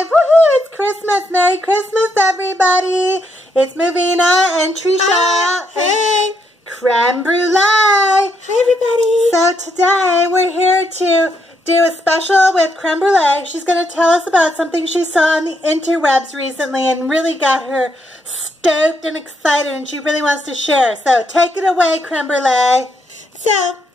Live. Woohoo! It's Christmas. Merry Christmas, everybody. It's Movina and Trisha. Hi. Hey. Creme Brulee. Hi, everybody. So today we're here to do a special with Creme Brulee. She's going to tell us about something she saw on the interwebs recently and really got her stoked and excited and she really wants to share. So take it away, Creme Brulee. So,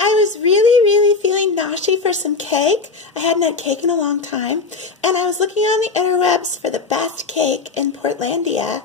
I was really, really feeling naughty for some cake. I hadn't had cake in a long time. And I was looking on the interwebs for the best cake in Portlandia.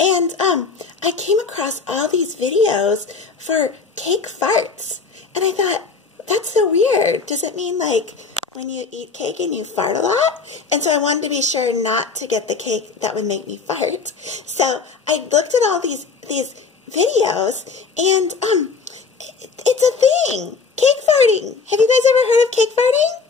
And um, I came across all these videos for cake farts. And I thought, that's so weird. Does it mean like when you eat cake and you fart a lot? And so I wanted to be sure not to get the cake that would make me fart. So I looked at all these, these videos and um, it's a thing. Cake farting. Have you guys ever heard of cake farting?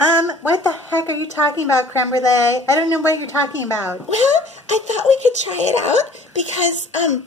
Um, what the heck are you talking about, creme brulee? I don't know what you're talking about. Well, I thought we could try it out because, um,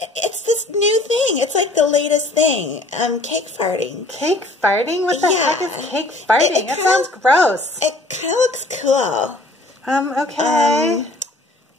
it's this new thing. It's like the latest thing. Um, cake farting. Cake farting? What the yeah. heck is cake farting? It, it that sounds gross. It kind of looks cool. Um, okay. Um,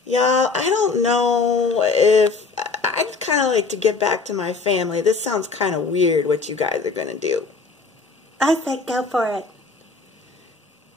Y'all, I don't know kind of like to get back to my family. This sounds kind of weird what you guys are going to do. I say go for it.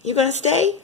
You going to stay?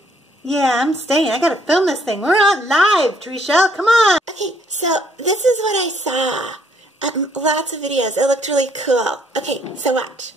Yeah, I'm staying. I got to film this thing. We're on live, Trishelle. Come on. Okay, so this is what I saw. Um, lots of videos. It looked really cool. Okay, so watch.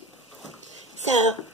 So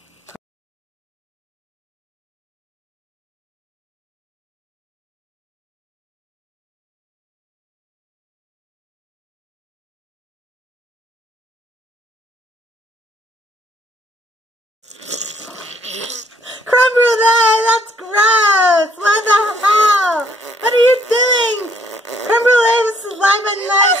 Creme brulee, that's gross. What the hell? What are you doing? Creme brulee, this is live at night.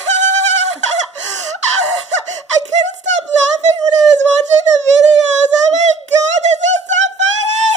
I couldn't stop laughing when I was watching the videos. Oh my god, this is so funny.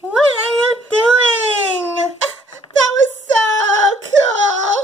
what are you doing? That was so cool.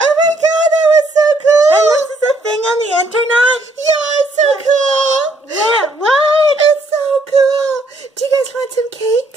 Oh my god, that was so cool. And this is a thing on the internet? Yeah, it's so cool. What? What? It's so cool. Do you guys want some cake?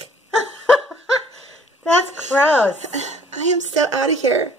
That's gross. I am so out of here.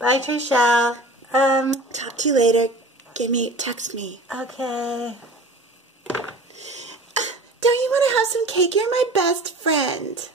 Bye, Trishelle. Um, talk to you later. Give me, text me. Okay. Don't you want to have some cake? You're my best friend.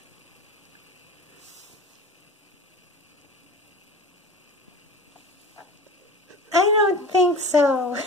I don't think so.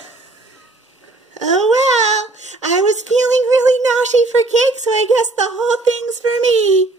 Oh well, I was feeling really naughty for cake, so I guess the whole thing's for me.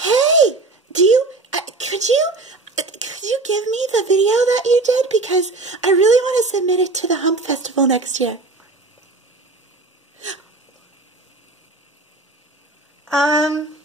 Hey, do you, uh, could you, you give me the video that you did? Because I really want to submit it to the Hump Festival next year. Um,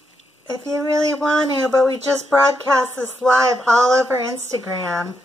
if you really want to, but we just broadcast this live all over Instagram.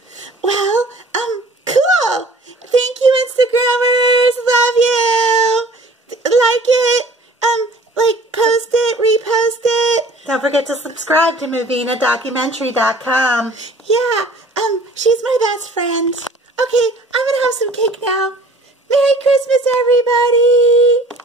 Well, um, cool. Thank you, Instagrammers. Love you. Like it. Um, like, post it, repost it. Don't forget to subscribe to MovinaDocumentary.com. Yeah, um, she's my best friend. Okay, I'm gonna have some cake now. Merry Christmas, everybody!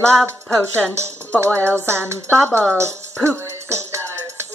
Love potion, boils and bubbles, poop,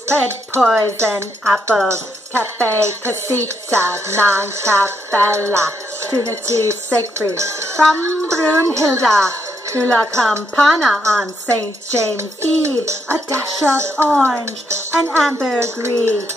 red poison, apples, cafe, casita, non capella, Trinity Siegfried, from Brunhilda, Nula Campana on St. James Eve, a dash of orange and ambergris.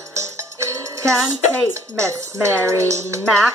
Cantate Miss Mary Mac,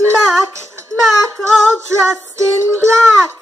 Mac, Mac, all dressed in black.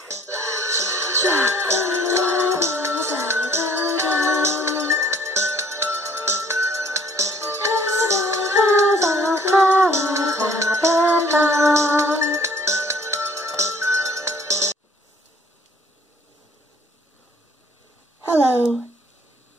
Hello,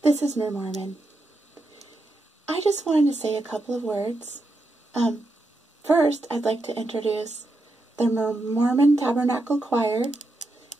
this is Mormon. I just wanted to say a couple of words. Um, first, I'd like to introduce the Mormon Tabernacle Choir.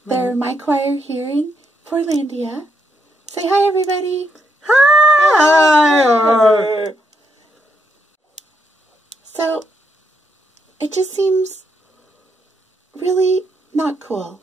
They're my choir here in Portlandia. Say hi, everybody. Hi. So, it just seems really not cool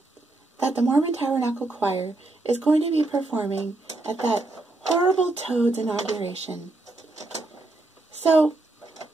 that the Mormon Tabernacle Choir is going to be performing at that horrible Toad's inauguration. So,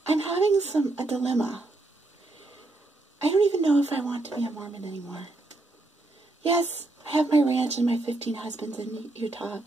I'm having some a dilemma. I don't even know if I want to be a Mormon anymore. Yes, I have my ranch and my 15 husbands in Utah,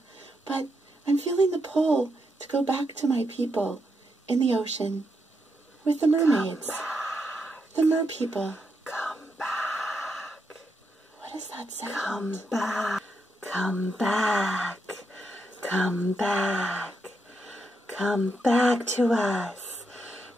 but I'm feeling the pull to go back to my people in the ocean with the mermaids. The mer people. Come back. What does that sound? Come back. Come back. Come back. Come back to us.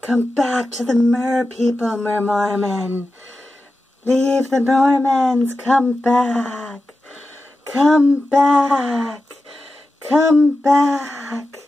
Come back to the Mer people, Mer Mormon. Leave the Mormons. Come back. Come back. Come back.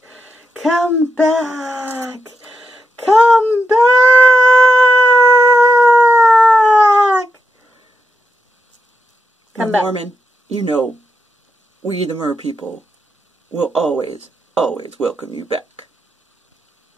Come back. Come back. Come back. Mormon, you know, we the Mer people will always, always welcome you back.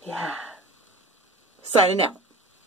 Yeah. Signing out,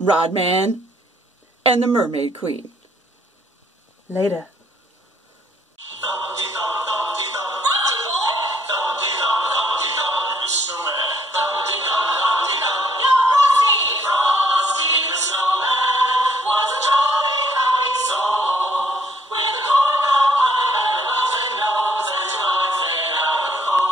Rodman and the Mermaid Queen. Later.